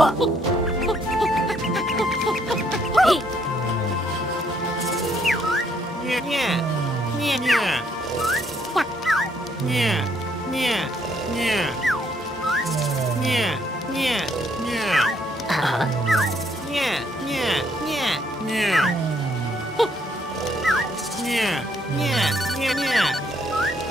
Nie,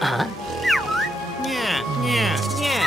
ở nhà nhà nhà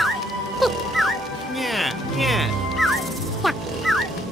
nhà nhà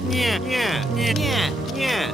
nhà nhà nhà nhà nhà nhà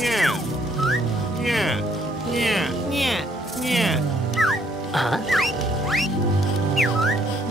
nhà nhà nhà nhà nhà ở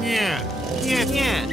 nhà nhà nhà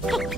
Yeah!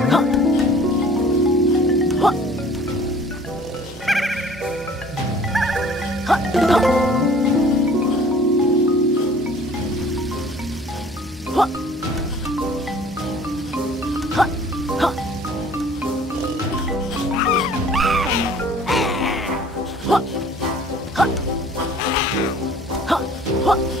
Nie.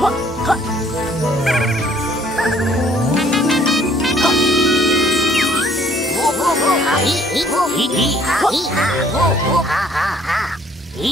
い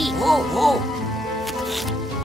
い